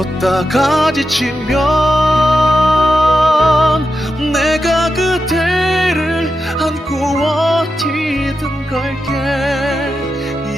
걷다가 지치면 내가 그대를 안고 어디든 갈게.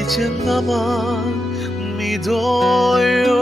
이젠 나만 믿어요.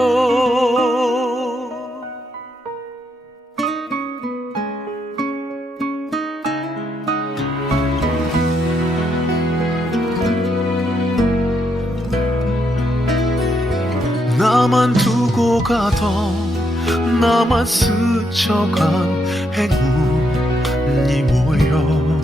나만 두 고 가던 나만 스쳐간 행운이 모여.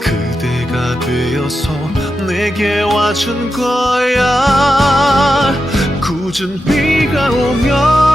그대가 되어서 내게 와준 거야. 굳은 비가 오면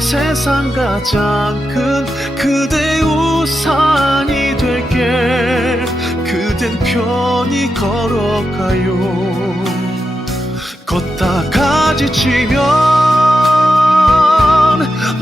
세상 가장 큰 그대 우산이 될게. 그댄 편히 걸어가요 걷다가 지치면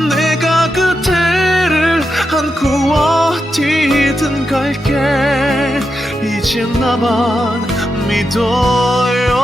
내가 그대를 안고 어디든 갈게. 이제 나만 믿어요.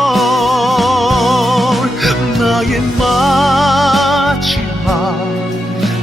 나의 마지막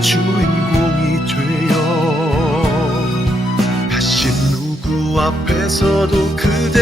주인공이 되어 다시 누구 앞에서도 그대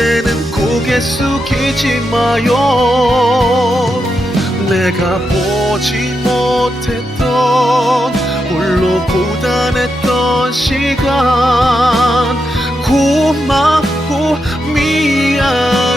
는 고개 숙이지 마요. 내가 보지 못했던 홀로 고단했던 시간. 고맙고 미안해요.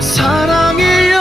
사랑해요.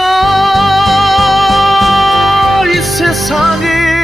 이 세상엔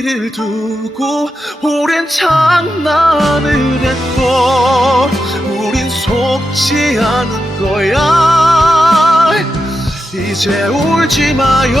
우리를 두고 오랜 장난을 했고 우린 속지 않은 거야. 이제 울지 마요.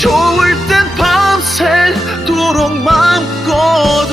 좋을 땐 밤새도록 마음껏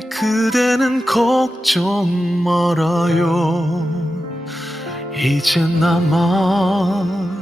그대는 걱정 말아요. 이제 나만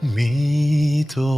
믿어요.